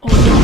Oh.